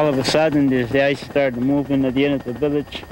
All of a sudden, the ice started moving at the end of the village,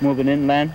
moving inland.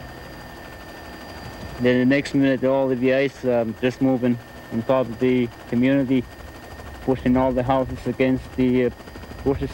Then the next minute, all of the ice um, just moving on top of the community, pushing all the houses against the uh, bushes.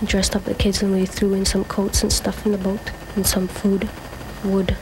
We dressed up the kids and we threw in some coats and stuff in the boat and some food, wood.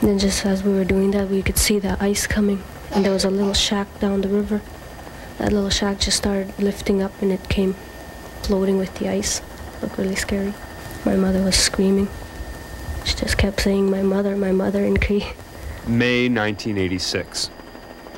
And then just as we were doing that, we could see the ice coming. And there was a little shack down the river. That little shack just started lifting up and it came floating with the ice. It looked really scary. My mother was screaming. She just kept saying, my mother, my mother in Cree. May 1986.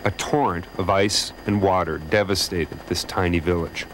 A torrent of ice and water devastated this tiny village,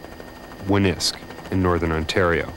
Winisk in northern Ontario.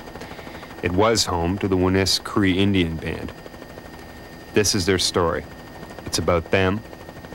It was home to the Winisk Cree Indian Band. This is their story. It's about them,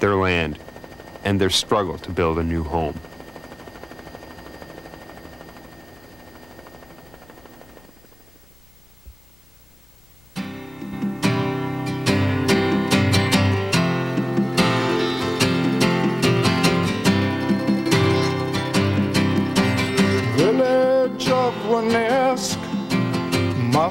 their land, and their struggle to build a new home.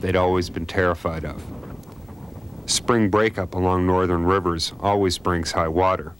they'd always been terrified of. Spring breakup along northern rivers always brings high water,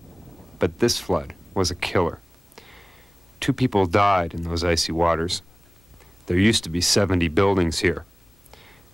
but this flood was a killer. Two people died in those icy waters. There used to be 70 buildings here.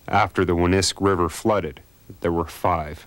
After the Winisk River flooded, there were five.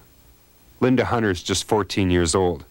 Linda Hunter's just 14 years old.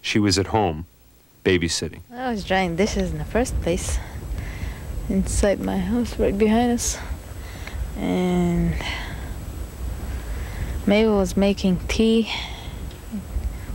She was at home, babysitting. I was drying dishes in the first place, inside my house right behind us and Mabel was making tea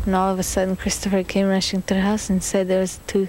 and all of a sudden Christopher came rushing to the house and said there was two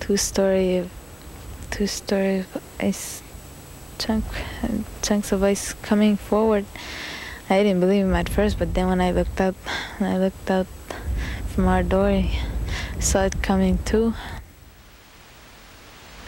two story two story ice chunk chunks of ice coming forward. I didn't believe him at first, but then when I looked out I looked out from our door I saw it coming too.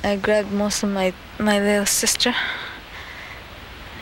I grabbed most of my my little sister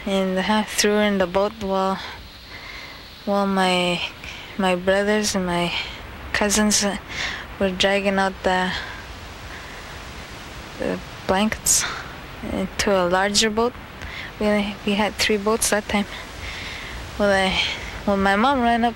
and I threw her in the boat while while my my brothers and my cousins were dragging out the the blankets into a larger boat. We we had three boats that time. Well, I well my mom ran up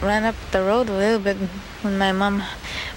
ran up the road a little bit when my mom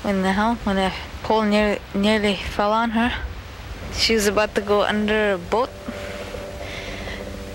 when the hell when a pole near, nearly fell on her. She was about to go under a boat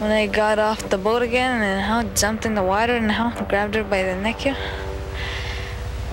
when I got off the boat again and how jumped in the water and how grabbed her by the neck here.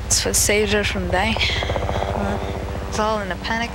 That's what saved her from dying. It's all in a panic.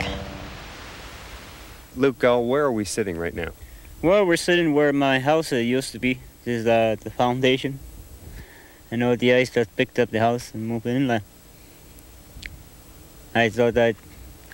Luke Gull, where are we sitting right now? Well, we're sitting where my house uh, used to be. This is uh, the foundation. I know the ice just picked up the house and moved it inland. I thought that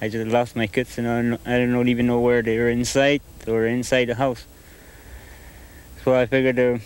I just lost my kids and I don't, I don't even know where they were inside or inside the house. So I figured uh,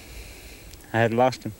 I had lost them.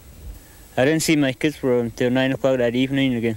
I didn't see my kids for until 9 o'clock that evening again,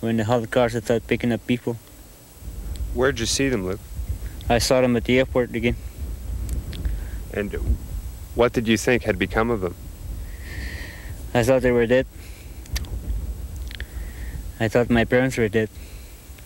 when the helicopter started picking up people. Where'd you see them, Luke? I saw them at the airport again. And what did you think had become of them? I thought they were dead. I thought my parents were dead.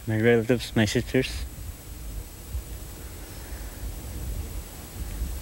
My relatives, my sisters.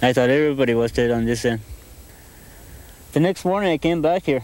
I thought everybody was dead on this end. The next morning I came back here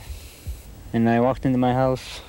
and I walked into my house,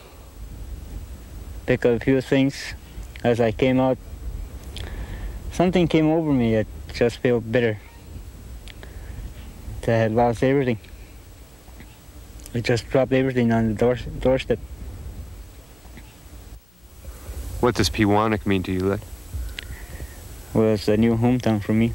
pick up a few things. As I came out, something came over me that just felt bitter. Uh, had lost everything. I just dropped everything on the door, doorstep. What does Peawanuck mean to you, Led? Well, it's a new hometown for me.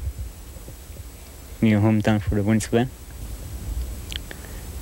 New hometown for the Winds clan.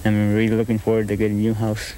I'm really looking forward to getting a new house.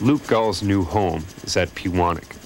Luke Gull's new home is at Peawanuck.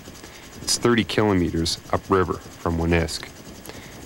It's 30 kilometers upriver from Winisk.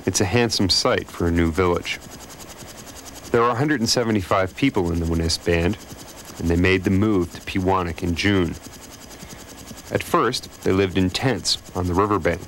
It's a handsome site for a new village. There are 175 people in the Winisk band, and they made the move to Peawanuck in June. At first, they lived in tents on the riverbank.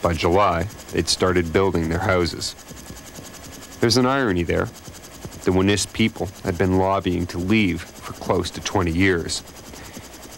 By July, they'd started building their houses. There's an irony there. The Winisk people had been lobbying to leave for close to 20 years.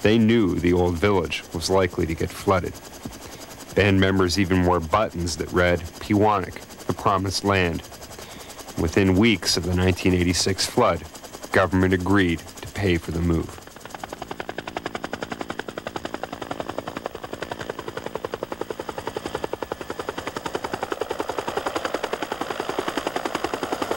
They knew the old village was likely to get flooded. Band members even wore buttons that read, Peawanuck, the promised land. Within weeks of the 1986 flood, government agreed to pay for the move.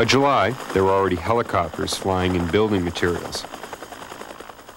By July, there were already helicopters flying in building materials.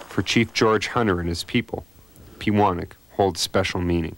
For Chief George Hunter and his people, Peawanuck holds special meaning.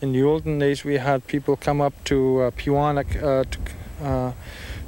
In the olden days, we had people come up to uh, Peawanuck uh, to, uh,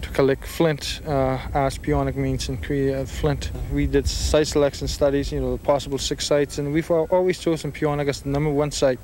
to collect flint, uh, as Peawanuck means in Cree, uh, flint. We did site selection studies, you know, the possible six sites, and we've always chosen Peawanuck as the number one site.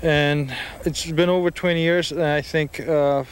And it's been over 20 years, and I think uh,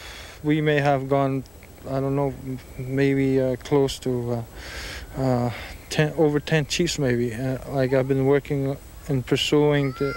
we may have gone, I don't know, maybe uh, close to uh, uh, 10, over 10 chiefs, maybe. Uh, like I've been working and pursuing the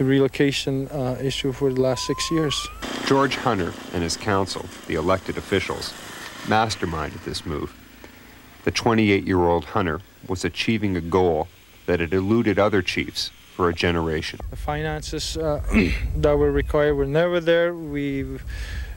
the relocation uh, issue for the last six years. George Hunter and his council, the elected officials, masterminded this move. The 28 year old Hunter was achieving a goal that had eluded other chiefs for a generation. The finances uh, that were required were never there. We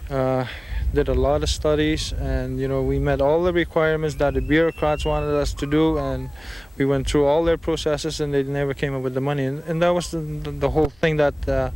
uh, did a lot of studies and you know we met all the requirements that the bureaucrats wanted us to do and we went through all their processes and they never came up with the money. And, and that was the, the whole thing that uh,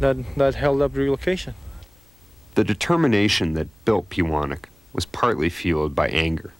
that that held up relocation. The determination that built Peawanuck was partly fueled by anger.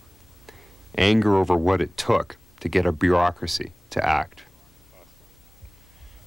Anger over what it took to get a bureaucracy to act.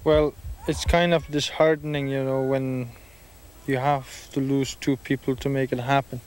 Well it's kind of disheartening you know when you have to lose two people to make it happen.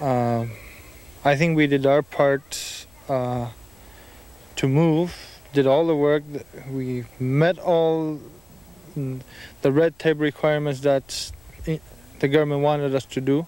Uh, I think we did our part uh, to move, did all the work, we met all the red tape requirements that the government wanted us to do.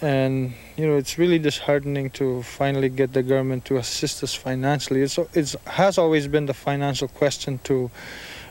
And you know, it's really disheartening to finally get the government to assist us financially. It's it has always been the financial question to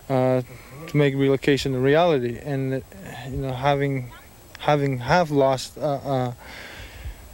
uh, to make relocation a reality. And you know, having having have lost uh, uh,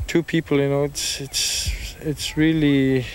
two people, you know, it's it's it's really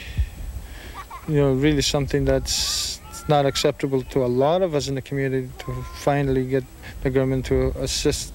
you know really something that's not acceptable to a lot of us in the community to finally get the government to assist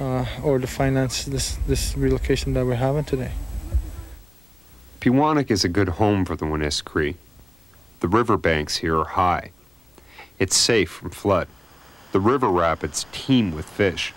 uh, or to finance this this relocation that we're having today. Peawanuck is a good home for the Winisk Cree. The riverbanks here are high. It's safe from flood. The river rapids teem with fish.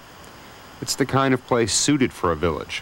It's the kind of place suited for a village.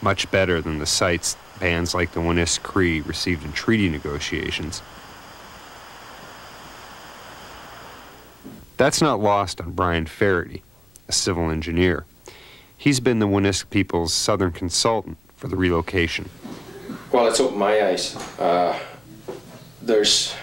Much better than the sites bands like the Winisk Cree received in treaty negotiations. That's not lost on Brian Faraday, a civil engineer. He's been the Winisk people's southern consultant for the relocation. Well, it's opened my eyes. Uh, there's,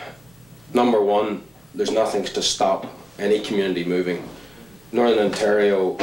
number one, there's nothing to stop any community moving. Northern Ontario,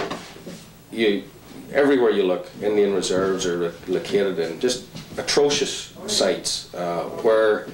you everywhere you look, Indian reserves are located in just atrocious sites uh, where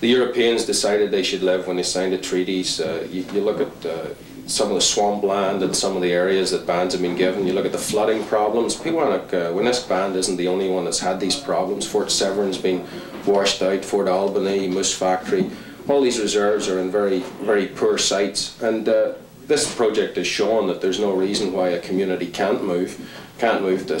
the Europeans decided they should live when they signed the treaties. Uh, you, you, look at uh, some of the swampland and some of the areas that bands have been given. You look at the flooding problems. Like, uh, Winisk Band isn't the only one that's had these problems. Fort Severn's been washed out, Fort Albany, Moose Factory. All these reserves are in very, very poor sites. And uh, this project has shown that there's no reason why a community can't move, can't move to a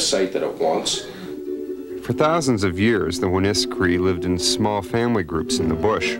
site that it wants. For thousands of years, the Winisk Cree lived in small family groups in the bush.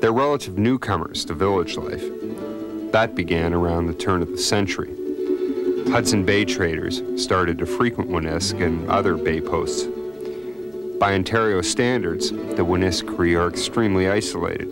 They're relative newcomers to village life. That began around the turn of the century. Hudson Bay traders started to frequent Winisk and other bay posts. By Ontario standards, the Winisk Cree are extremely isolated.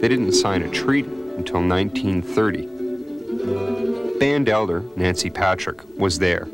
They didn't sign a treaty until 1930. Band elder Nancy Patrick was there.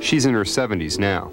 She's in her 70s now.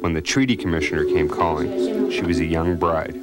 When the treaty commissioner came calling, she was a young bride.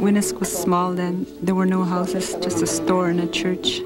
Winisk was small then. There were no houses, just a store and a church.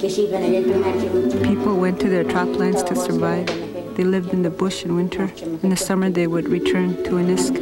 People went to their traplines to survive. They lived in the bush in winter. In the summer, they would return to Winisk.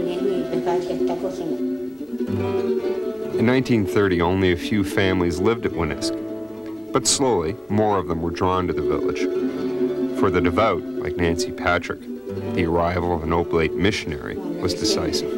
In 1930, only a few families lived at Winisk. But slowly, more of them were drawn to the village. For the devout, like Nancy Patrick, the arrival of an oblate missionary was decisive.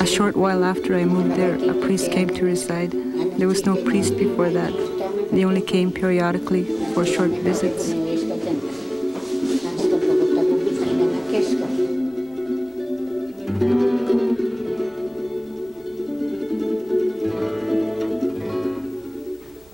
A short while after I moved there, a priest came to reside. There was no priest before that. They only came periodically for short visits.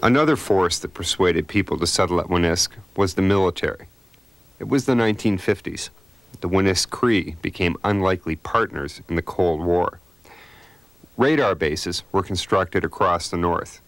Another force that persuaded people to settle at Winisk was the military. It was the 1950s. The Winisk Cree became unlikely partners in the Cold War. Radar bases were constructed across the north.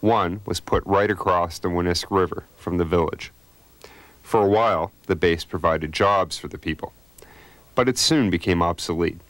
One was put right across the Winisk River from the village. For a while, the base provided jobs for the people, but it soon became obsolete.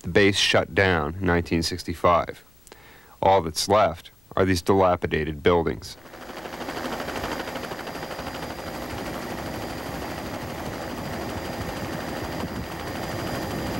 The base shut down in 1965. All that's left are these dilapidated buildings.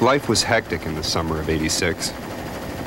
Life was hectic in the summer of 86,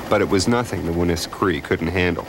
but it was nothing the Winisk Cree couldn't handle.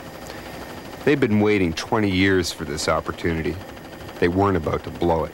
They'd been waiting 20 years for this opportunity. They weren't about to blow it.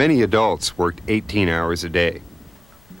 Many adults worked 18 hours a day.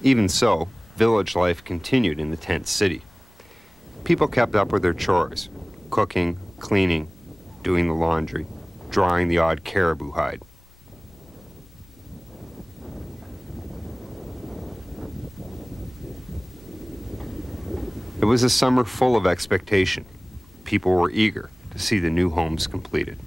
Even so, village life continued in the tent city. People kept up with their chores cooking, cleaning, doing the laundry, drawing the odd caribou hide. It was a summer full of expectation. People were eager to see the new homes completed.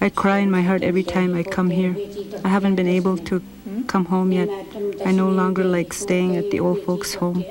I cry in my heart every time I come here. I haven't been able to come home yet. I no longer like staying at the old folks' home.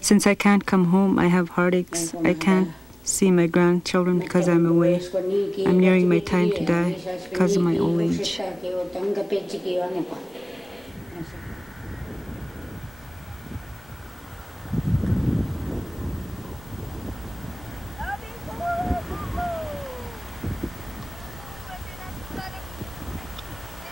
Since I can't come home, I have heartaches. I can't see my grandchildren because I'm away. I'm nearing my time to die because of my old age.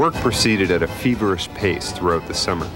Work proceeded at a feverish pace throughout the summer.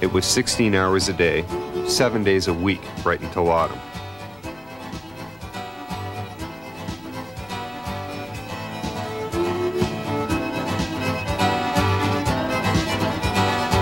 It was 16 hours a day, seven days a week, right until autumn.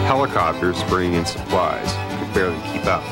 Helicopters bringing in supplies could barely keep up.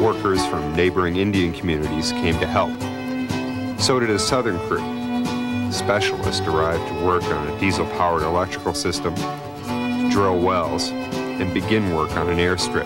Workers from neighboring Indian communities came to help. So did a southern crew specialist arrived to work on a diesel-powered electrical system, drill wells, and begin work on an airstrip.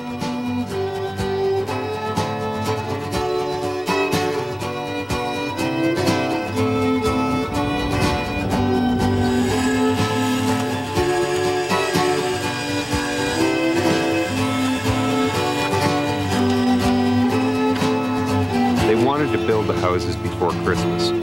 They wanted to build the houses before Christmas.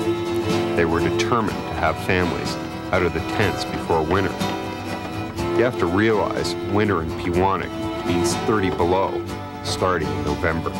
Determined to have families out of the tents before winter. You have to realize winter in Peawanuck means 30 below starting in November.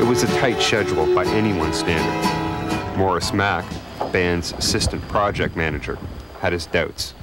It was a tight schedule by anyone's standard. Morris Mack, band's assistant project manager, had his doubts.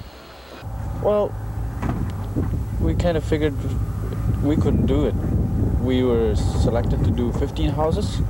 Well, we kind of figured we couldn't do it. We were selected to do 15 houses.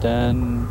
Then,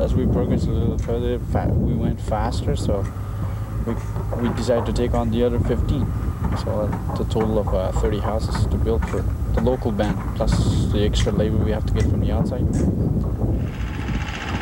as we progressed a little further, we went faster, so we, we decided to take on the other 15. So a total of uh, 30 houses to build for the local band, plus the extra labor we have to get from the outside.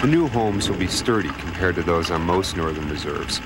The new homes will be sturdy compared to those on most northern reserves.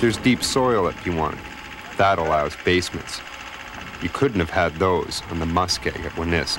There's deep soil at Peawanuck. That allows basements. You couldn't have had those on the muskeg at Winisk.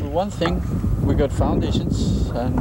For one thing, we got foundations and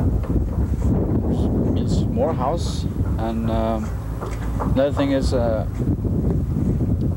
means more house. And um, another thing is uh,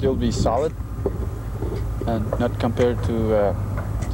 they'll be solid and not compared to uh,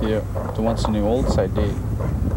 the the ones on the old side. They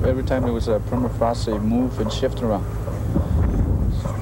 every time there was a permafrost, they move and shift around.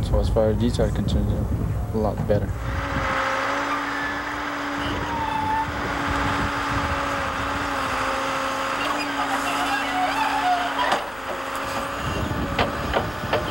So as far as these are concerned, a lot better.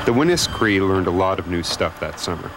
The Winisk Cree learned a lot of new stuff that summer.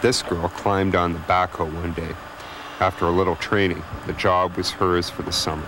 This girl climbed on the backhoe one day. After a little training, the job was hers for the summer.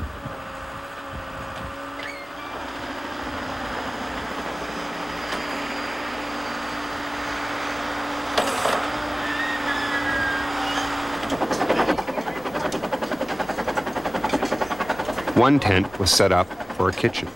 One tent was set up for a kitchen.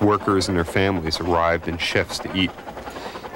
Workers and their families arrived in shifts to eat.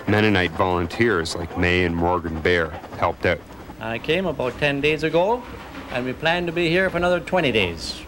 Mennonite volunteers like May and Morgan Bear helped out. I came about 10 days ago, and we plan to be here for another 20 days.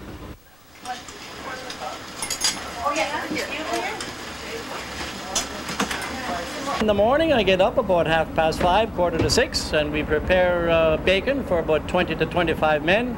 In the morning, I get up about half past five, quarter to six, and we prepare uh, bacon for about 20 to 25 men,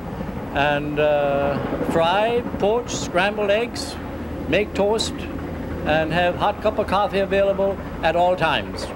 and uh, fry, poach, scrambled eggs, make toast, and have hot cup of coffee available at all times.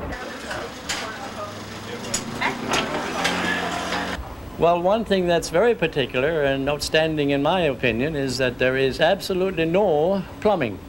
Well, one thing that's very particular and outstanding in my opinion is that there is absolutely no plumbing,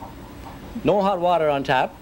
no hot water on tap.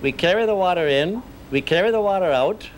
We carry the water in, we carry the water out,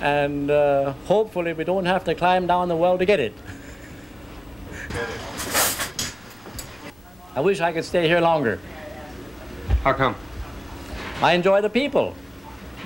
and uh, hopefully we don't have to climb down the well to get it. I wish I could stay here longer. How come? I enjoy the people.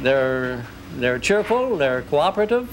They're, they're cheerful, they're cooperative,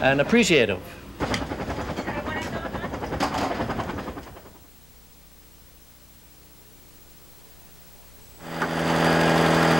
and appreciative.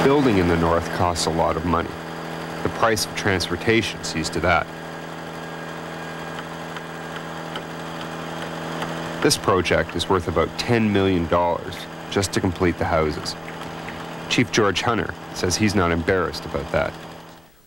Building in the north costs a lot of money. The price of transportation sees to that. This project is worth about $10 million just to complete the houses. Chief George Hunter says he's not embarrassed about that.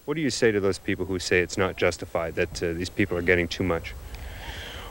What do you say to those people who say it's not justified, that uh, these people are getting too much?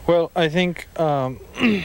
Well, I think um,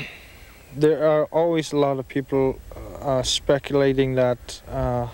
there are always a lot of people uh, speculating that uh,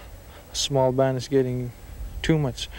a small band is getting too much.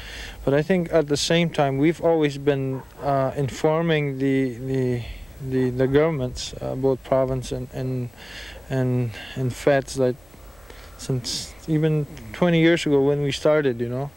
But I think at the same time, we've always been uh, informing the the the, the governments, uh, both province and and and and feds, that since even 20 years ago when we started, you know,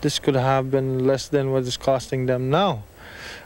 this could have been less than what it's costing them now.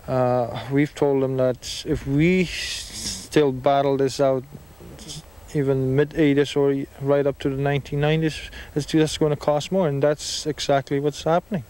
Uh, we've told them that if we still battle this out, even mid 80s or right up to the 1990s, it's just going to cost more, and that's exactly what's happening.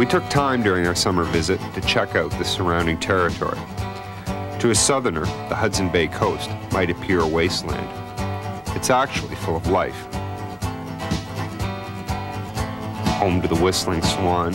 We took time during our summer visit to check out the surrounding territory. To a southerner, the Hudson Bay coast might appear a wasteland. It's actually full of life. Home to the whistling swan,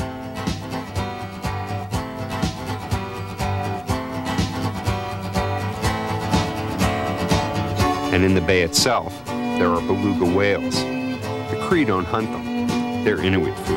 And in the bay itself, there are beluga whales. The Cree don't hunt them. They're Inuit food.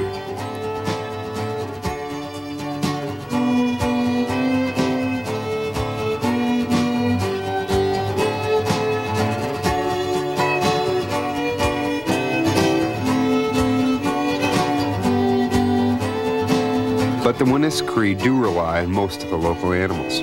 The Winisk Cree do rely on most of the local animals.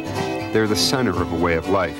They're the center of a way of life.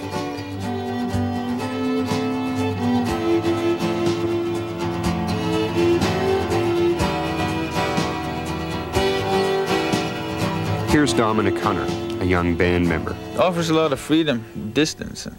Here's Dominic Hunter, a young band member. It offers a lot of freedom, distance.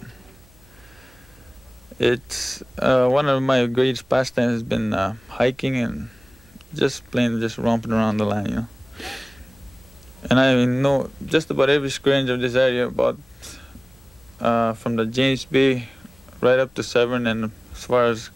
It's uh, one of my greatest pastimes has been uh, hiking and just plain just romping around the land, you know. And I know just about every square of this area, about uh, from the James Bay right up to Severn and as far as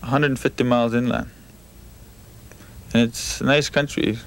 150 miles inland. And it's a nice country,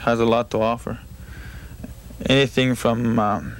has a lot to offer. Anything from um,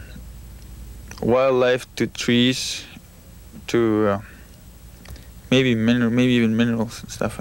wildlife to trees to uh, maybe mineral, maybe even minerals and stuff.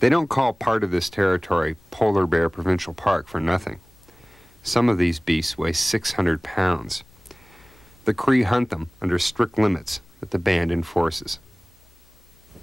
They don't call part of this territory Polar Bear Provincial Park for nothing. Some of these beasts weigh 600 pounds. The Cree hunt them under strict limits that the band enforces.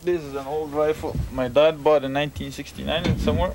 This is an old rifle my dad bought in 1969 somewhere,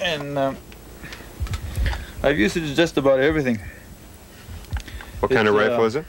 and um, I've used it just about everything. What kind of It's, rifle uh, is it?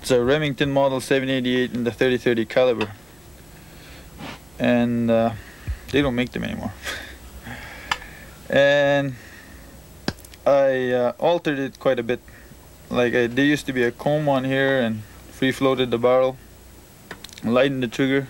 It's a Remington Model 788 in the 30-30 caliber, and uh, they don't make them anymore. and I uh, altered it quite a bit. Like I, there used to be a comb on here and free floated the barrel, lightened the trigger,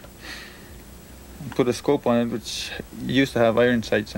put a scope on it, which used to have iron sights.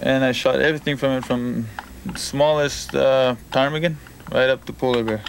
And I shot everything from it, from smallest uh, ptarmigan right up to polar bear.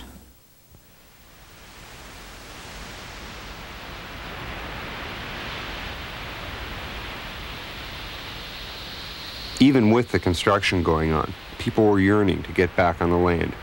Even with the construction going on, people were yearning to get back on the land.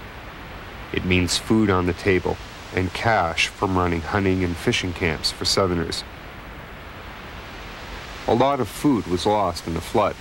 It means food on the table and cash from running hunting and fishing camps for Southerners. A lot of food was lost in the flood.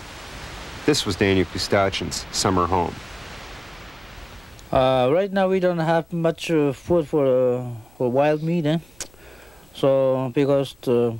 This was Daniel Kustachin's summer home. Uh, right now we don't have much uh, food for uh, for wild meat, eh? So because uh,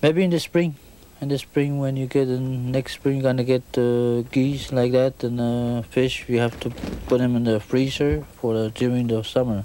maybe in the spring, in the spring when you get in next spring, you're gonna get uh, geese like that and uh, fish. We have to put them in the freezer for during the summer.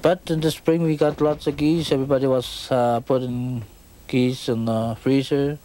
But in the spring we got lots of geese. Everybody was uh, putting geese in the freezer,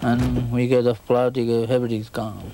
and we get a flood. Everything's gone.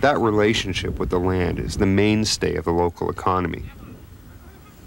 That relationship with the land is the mainstay of the local economy.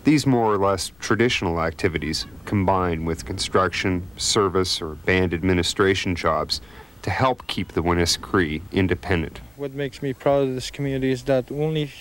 These more or less traditional activities combine with construction, service, or band administration jobs to help keep the Winisk Cree independent. What makes me proud of this community is that only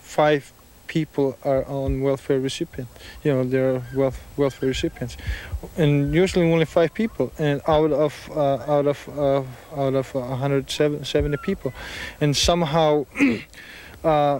five people are on welfare recipient. You know, they're wealth, welfare recipients, and usually only five people, and out of uh, out of uh, out of 170 people, and somehow. uh,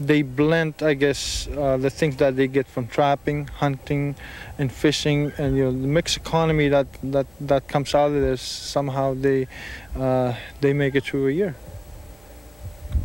they blend, I guess, uh, the things that they get from trapping, hunting, and fishing, and you know the mixed economy that that that comes out of this. Somehow they uh, they make it through a year.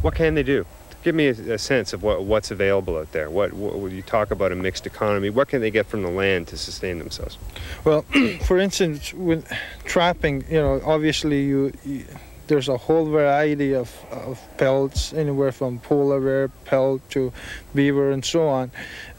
What can they do? Give me a, a sense of what, what's available out there. What, what when you talk about a mixed economy, what can they get from the land to sustain themselves? Well, for instance, with trapping, you know, obviously you, you there's a whole variety of, of pelts, anywhere from polar bear pelt to beaver and so on,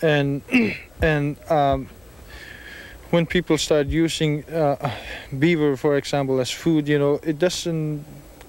and and um, when people start using uh, beaver, for example, as food, you know, it doesn't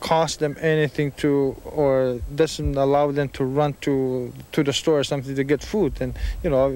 cost them anything to or doesn't allow them to run to to the store or something to get food. And you know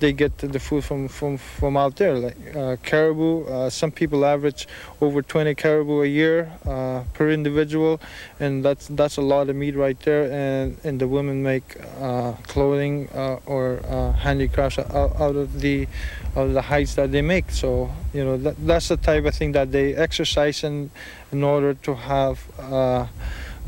they get the food from from from out there like uh, caribou uh, some people average over 20 caribou a year uh, per individual. And that's that's a lot of meat right there. And and the women make uh, clothing uh, or uh, handicrafts out, out of the of the hides that they make. So you know that, that's the type of thing that they exercise in in order to have uh,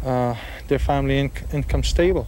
uh, their family inc- income stable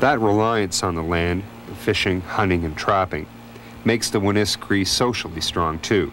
That reliance on the land, fishing, hunting, and trapping, makes the Winisk Cree socially strong too.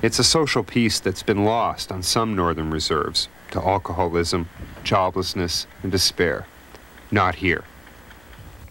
It's a social piece that's been lost on some northern reserves to alcoholism, joblessness, and despair. Not here.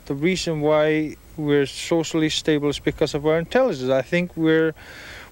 The reason why we're socially stable is because of our intelligence. I think we're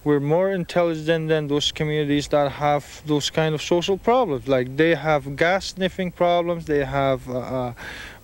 we're more intelligent than those communities that have those kind of social problems. Like they have gas sniffing problems, they have uh, uh,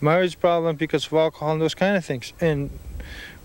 marriage problems because of alcohol and those kind of things. And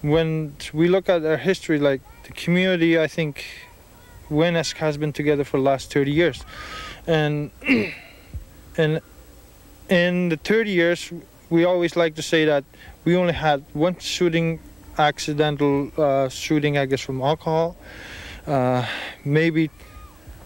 when we look at our history, like the community, I think Winisk has been together for the last 30 years. And, and in the 30 years, we always like to say that we only had one shooting, accidental uh, shooting, I guess, from alcohol. Uh, maybe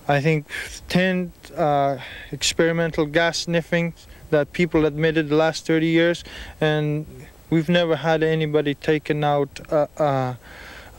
I think 10 uh, experimental gas sniffing that people admitted the last 30 years. And we've never had anybody taken out uh, uh,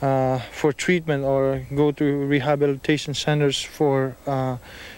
uh for treatment or go to rehabilitation centers for uh,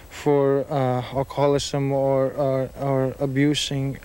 for alcoholism or, or, or abusing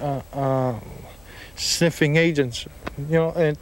sniffing agents you know and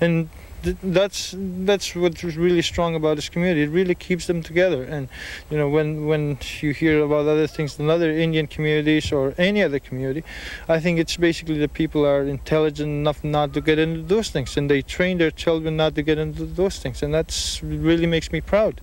and that's that's what's really strong about this community. It really keeps them together. And you know, when when you hear about other things in other Indian communities or any other community, I think it's basically the people are intelligent enough not to get into those things, and they train their children not to get into those things, and that's really makes me proud.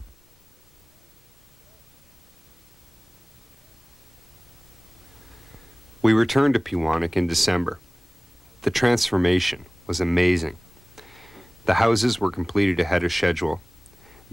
We returned to Peawanuck in December. The transformation was amazing. The houses were completed ahead of schedule.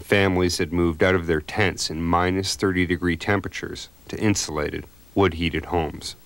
Families had moved out of their tents in minus 30 degree temperatures to insulated, wood heated homes.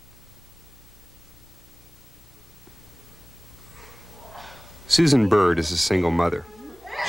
Susan Bird is a single mother.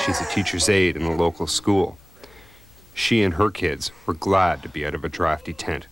She's a teacher's aide in a local school. She and her kids were glad to be out of a drafty tent.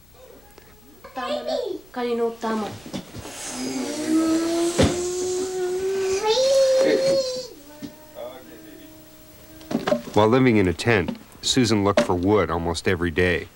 While living in a tent, Susan looked for wood almost every day.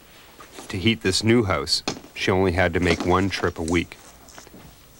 To heat this new house, she only had to make one trip a week.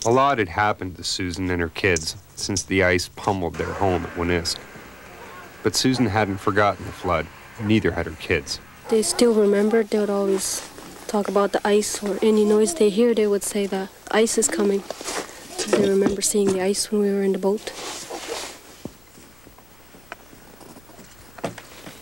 A lot had happened to Susan and her kids since the ice pummeled their home at Winisk. But Susan hadn't forgotten the flood, neither had her kids. They still remembered, they would always talk about the ice or any noise they hear, they would say that ice is coming. They remember seeing the ice when we were in the boat.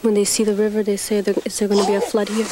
When they see the river, they say, is there going to be a flood here?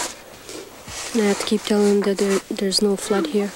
And I have to keep telling them that there, there's no flood here.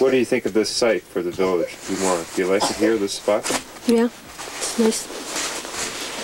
What do you think of this site for the village? Do you, want, do you like it here, this spot? Yeah, it's nice.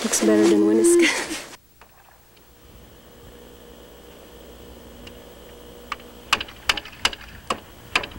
Looks better than Winisk.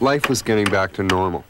Life was getting back to normal.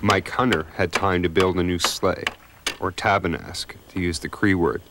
Mike Hunter had time to build a new sleigh or tabanask, to use the Cree word.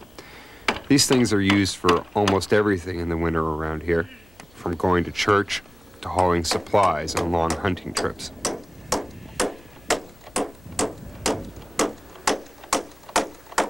These things are used for almost everything in the winter around here, from going to church to hauling supplies on long hunting trips.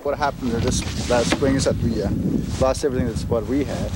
What happened this last spring is that we uh, lost everything that's what we had.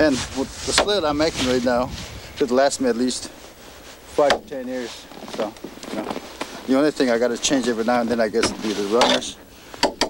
And with the sled I'm making right now, should last me at least five to ten years. So, you know, the only thing I got to change every now and then, I guess, would be the runners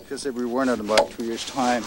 because they were worn in about two years' time.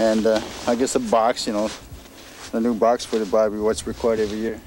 And uh, I guess a box, you know, the new box for the Bobby, what's required every year.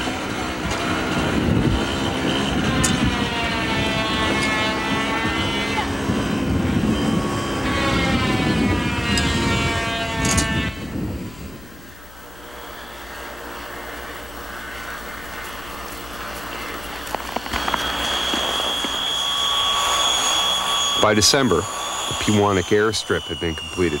By December, the Peawanuck airstrip had been completed.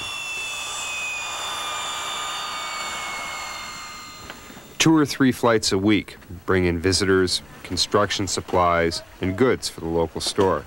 Two or three flights a week bring in visitors, construction supplies, and goods for the local store.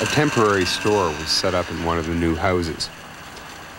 A temporary store was set up in one of the new houses.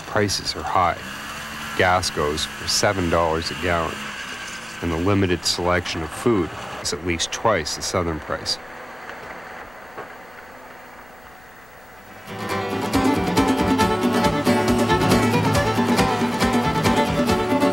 Prices are high. gas goes for $7 a gallon, and the limited selection of food is at least twice the southern price.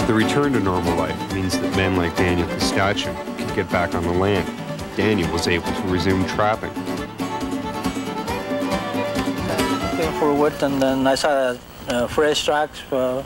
The return to normal life means that men like Daniel Kostachin can get back on the land. Daniel was able to resume trapping. Came for wood and then I saw uh, fresh tracks, uh,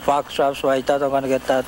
fox traps, so I thought I'm gonna get that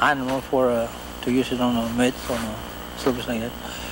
animal for uh, to use it on a meat, on a service like that.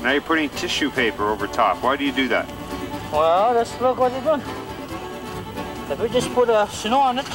Now you're putting tissue paper over top. Why do you do that? Well, let's look what it's done. If we just put a snow on it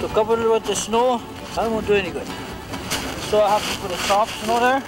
to cover it with the snow, that won't do any good. So I have to put a soft snow there,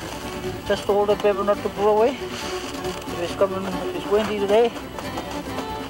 just to hold the paper not to blow away. If it's coming, if it's windy today,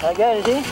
like that, you see?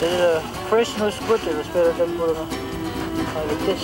The fresh snow is good, it's better than put it like this.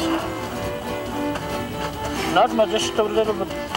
Not much, just a little bit.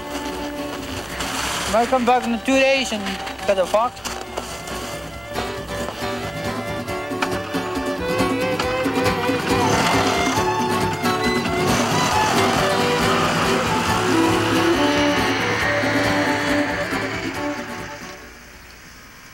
Might come back in two days and get a fox.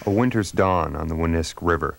A winter's dawn on the Winisk River,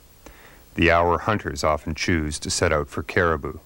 the hour hunters often choose to set out for caribou.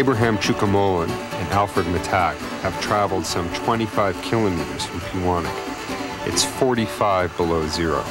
Abraham Chukamolan and Alfred Matak have traveled some 25 kilometers from Peawanuck. It's 45 below zero.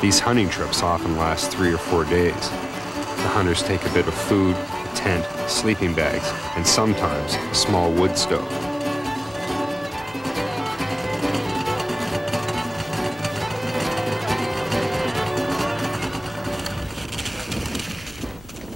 These hunting trips often last three or four days. The hunters take a bit of food, a tent, sleeping bags, and sometimes a small wood stove.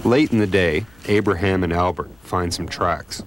Late in the day, Abraham and Albert find some tracks.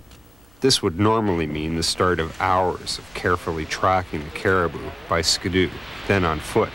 This would normally mean the start of hours of carefully tracking the caribou by skidoo, then on foot.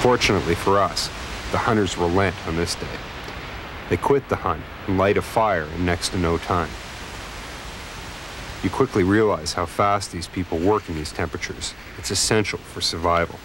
Fortunately for us, the hunters relent on this day. They quit the hunt and light a fire in next to no time. You quickly realize how fast these people work in these temperatures. It's essential for survival.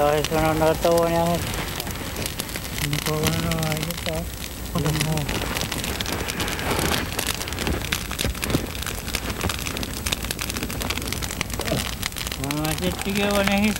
Eso.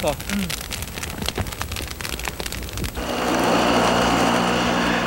Sorteo.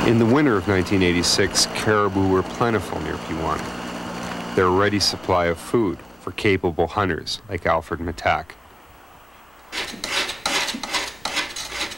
In the winter of 1986, caribou were plentiful near Peawanuck. They're ready supply of food for capable hunters like Alfred Matak.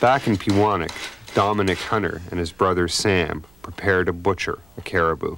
Back in Peawanuck, Dominic Hunter and his brother Sam prepare to butcher a caribou.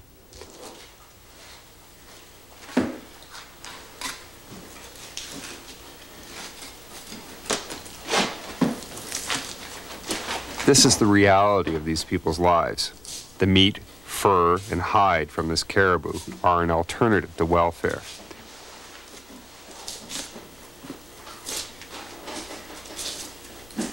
This is the reality of these people's lives. The meat, fur, and hide from this caribou are an alternative to welfare.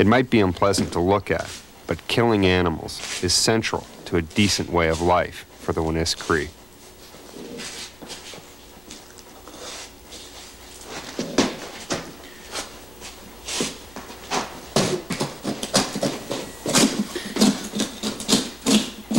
It might be unpleasant to look at, but killing animals is central to a decent way of life for the Winisk Cree.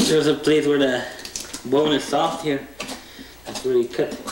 There's a place where the bone is soft here. That's where you cut.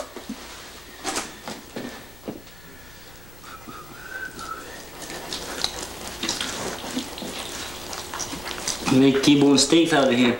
Make T-bone steaks out of here.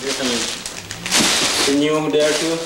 There's some new over there too.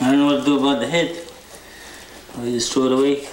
I don't know what to do about the head. I just throw it away.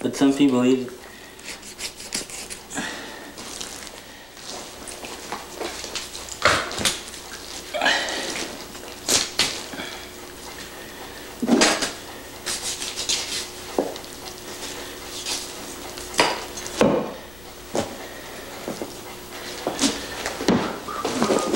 But some people eat it.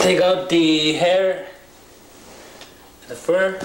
Take out the hair, the fur,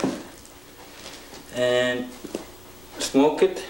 and smoke it.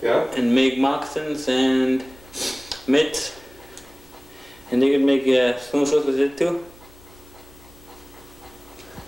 Yeah. And make moccasins and mitts. And you can make uh, snowshoes with it too.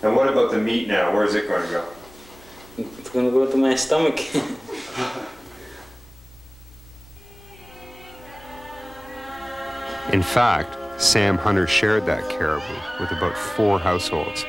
And what about the meat now? Where's it going to go? It's gonna go to my stomach. In fact, Sam Hunter shared that caribou with about four households.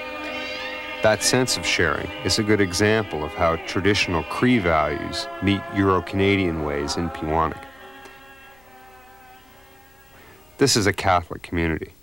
That sense of sharing is a good example of how traditional Cree values meet Euro-Canadian ways in Peawanuck. This is a Catholic community.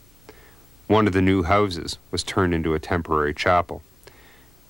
One of the new houses was turned into a temporary chapel.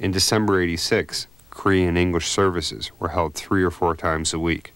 In December 86, Cree and English services were held three or four times a week.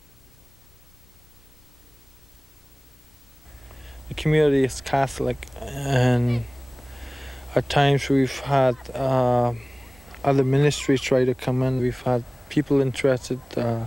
The community is Catholic, and at times we've had uh, other ministries try to come in. We've had people interested uh,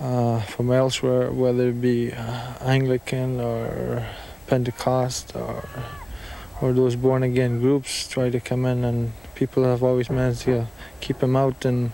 uh, from elsewhere, whether it be uh, Anglican or Pentecost or or those born again groups try to come in, and people have always managed to keep them out and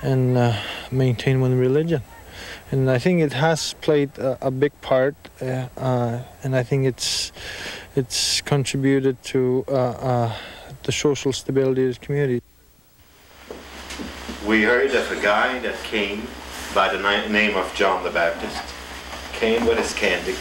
and uh, maintain one religion and I think it has played a, a big part, uh, uh, and I think it's it's contributed to uh, the social stability of the community. We heard of a guy that came by the name of John the Baptist, came with his candy,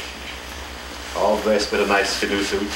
all dressed with a nice canoe suit,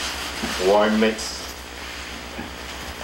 warm mitts,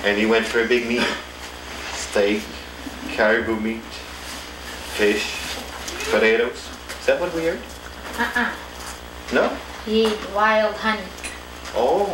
and he went for a big meal. Steak, caribou meat, fish, potatoes. Is that what we heard? Uh-uh. No? He ate wild honey. Oh.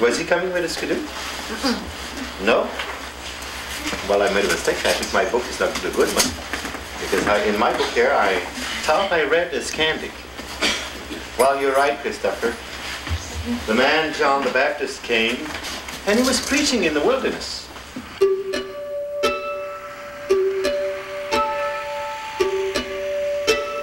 Was he coming with his canoe? Mm-mm. No? Well, I made a mistake. I think my book is not the good one. Because I, in my book here, I thought I read this candy. Well, you're right, Christopher. The man John the Baptist came, and he was preaching in the wilderness.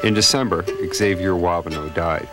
In December, Xavier Wabano died.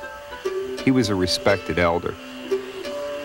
He was a respected elder.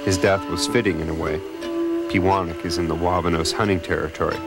His death was fitting in a way. Peawanuck is in the Wabanos hunting territory.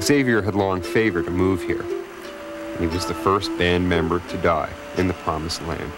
Xavier had long favored a move here. He was the first band member to die in the Promised Land.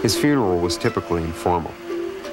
His funeral was typically informal.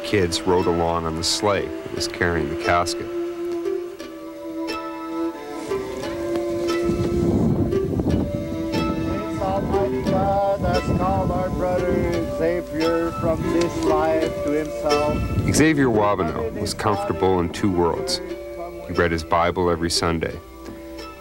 Kids rode along on the sleigh that was carrying the casket. Called our brother Xavier from this life to himself. Xavier Wabano was comfortable in two worlds. He read his Bible every Sunday,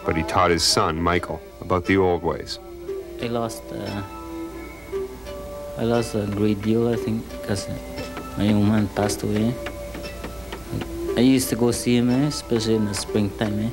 but he taught his son, Michael, about the old ways. I lost. Uh, I lost a great deal, I think, because my young man passed away. I used to go see him, eh, especially in the springtime. Eh.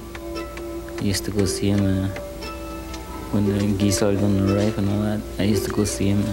I used to go see him uh, when the geese are to arrive and all that. I used to go see him.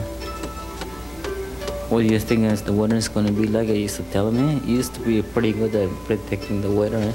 What do you think is the weather is going to be like? I used to tell him? He used to be pretty good at predicting the weather.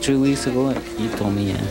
Three weeks ago, he told me, yeah,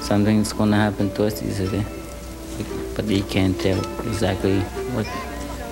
something's going to happen to us. He said, but he can't tell exactly what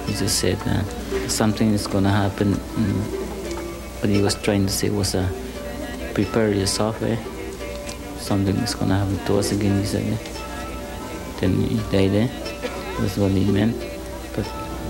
he just said. Uh, something is going to happen. And what he was trying to say was, uh, prepare yourself. Eh? Something is to happen to us again. He said. Then he died. Eh? That's what he meant. But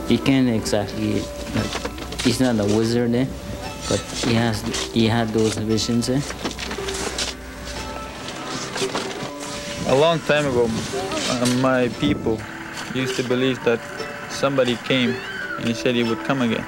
he can't exactly. Like, he's not a wizard. Eh? But he has. He had those visions. Eh? A long time ago, uh, my people used to believe that somebody came and he said he would come again.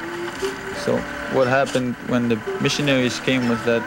So what happened when the missionaries came was that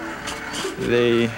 they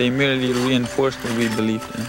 they merely reinforced what we believed in.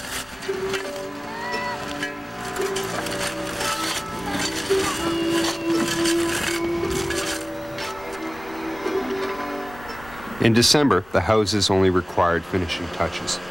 In December, the houses only required finishing touches.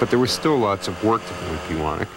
But there was still lots of work to do in Peawanuck.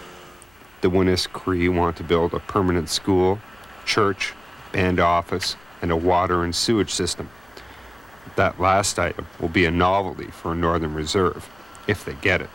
The Winisk Cree want to build a permanent school, church, band office, and a water and sewage system. That last item will be a novelty for a Northern Reserve, if they get it.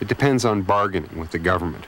It depends on bargaining with the government.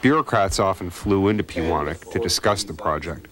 Bureaucrats often flew into Peawanuck to discuss the project.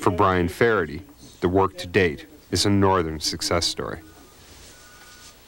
For Brian Faraday, the work to date is a northern success story.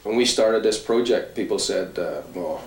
When we started this project, people said, uh, well,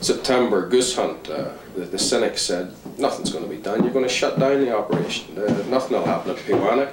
September goose hunt, uh, the, the cynics said, nothing's going to be done. You're going to shut down the operation. Uh, nothing will happen at Peawanuck.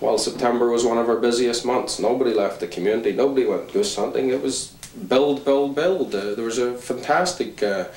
Well, September was one of our busiest months. Nobody left the community. Nobody went goose hunting. It was build, build, build. Uh, there was a fantastic uh,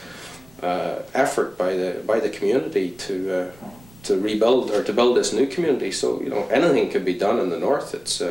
uh, effort by the by the community to uh, to rebuild or to build this new community. So you know anything could be done in the north. It's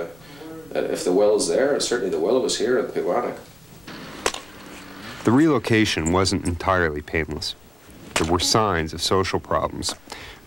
if the will's there, certainly the will was here in Peawanuck. The relocation wasn't entirely painless. There were signs of social problems,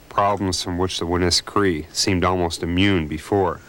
problems from which the Winisk Cree seemed almost immune before.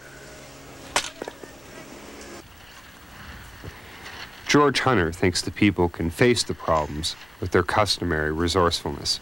George Hunter thinks the people can face the problems with their customary resourcefulness.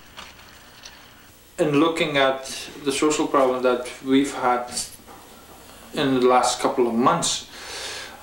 In looking at the social problem that we've had in the last couple of months.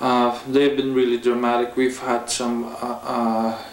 Uh, they've been really dramatic. We've had some uh, uh,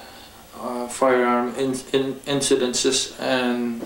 uh firearm in, in incidences and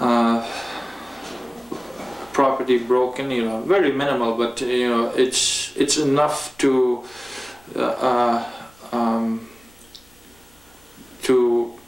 uh, property broken. You know, very minimal, but you know, it's it's enough to uh, um, to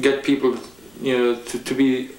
get people, you know, to, to be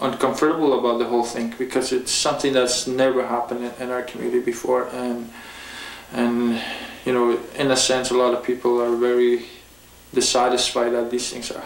uncomfortable about the whole thing because it's something that's never happened in, in, our community before and and you know in a sense a lot of people are very dissatisfied that these things are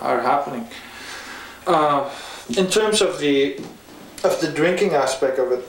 are happening. Uh, in terms of the of the drinking aspect of it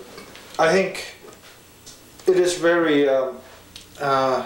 I think it is very um, uh,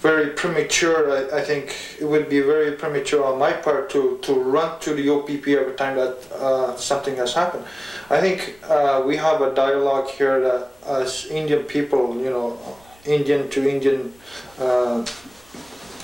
very premature. I, I, think it would be very premature on my part to, to run to the OPP every time that uh, something has happened. I think uh, we have a dialogue here that as Indian people, you know, Indian to Indian uh,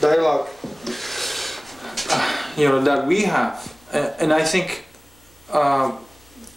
dialogue, you know, that we have. And I think uh,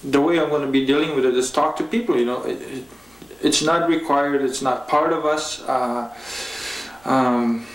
the way I'm going to be dealing with it is talk to people, you know. It, it, it's not required, it's not part of us uh, um,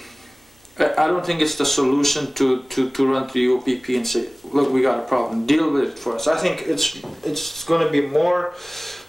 I don't think it's the solution to, to, to run to the OPP and say, look, we got a problem, deal with it for us. I think it's it's going to be more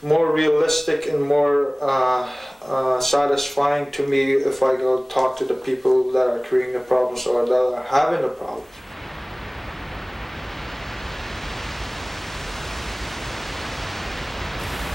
more realistic and more uh, uh, satisfying to me if I go talk to the people that are creating the problems or that are having the problems.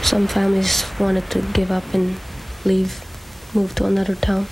Some families wanted to give up and leave, move to another town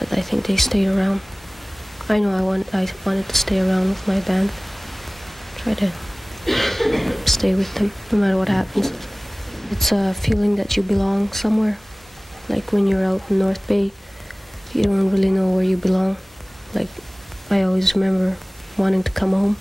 but I think they stayed around. I know I want I wanted to stay around with my band. Try to stay with them no matter what happens. It's a feeling that you belong somewhere. Like when you're out in North Bay, you don't really know where you belong. Like I always remember wanting to come home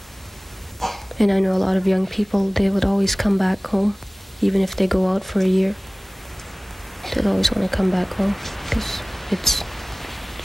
And I know a lot of young people, they would always come back home, even if they go out for a year. They'd always want to come back home because it's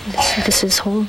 this, this is home.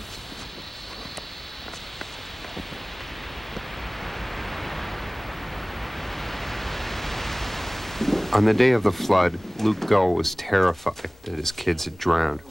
On the day of the flood, Luke Gull was terrified that his kids had drowned.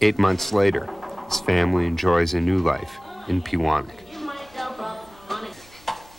Eight months later, his family enjoys a new life in Peawanuck.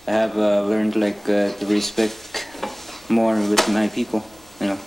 I have uh, learned like uh, to respect more with my people, you know,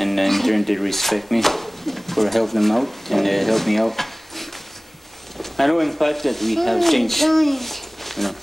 and in turn they respect me for help them out and they help me out. I know in fact that we have changed, you know.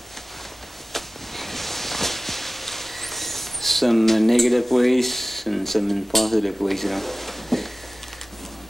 Some uh, negative ways and some in positive ways, you know.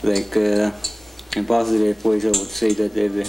Like uh, in positive ways, I would say that every,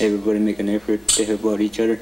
everybody make an effort to help out each other.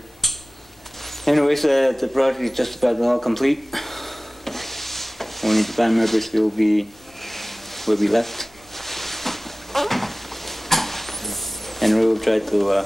Anyways, uh, the project is just about all complete. Only the band members will be will be left, and we will try to uh,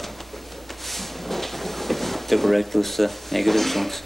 to correct those uh, negative things.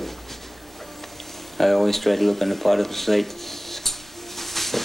I always try to look on the part of the site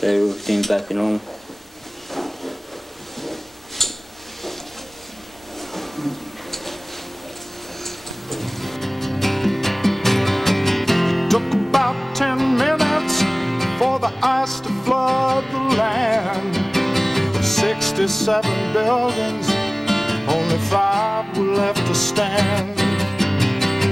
that everything back in normal.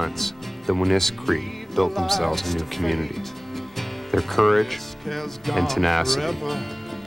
Months, the Winisk Cree built themselves a new community. Their courage and tenacity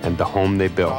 and the home they built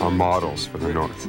are models for the North.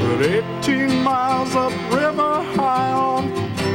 But 18 miles upriver, high on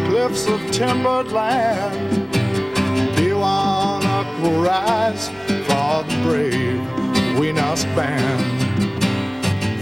cliffs of timbered land, Peawanuck will rise for the brave Winisk band.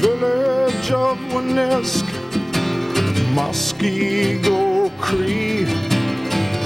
Village of Winisk, Muskego Cree,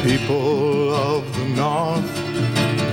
people of the North,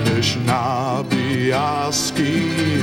Anishinaabe, Oski.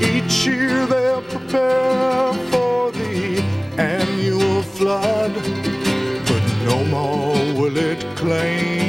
Each year they'll prepare for the annual flood, but no more will it claim